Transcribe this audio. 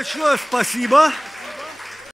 Большое спасибо.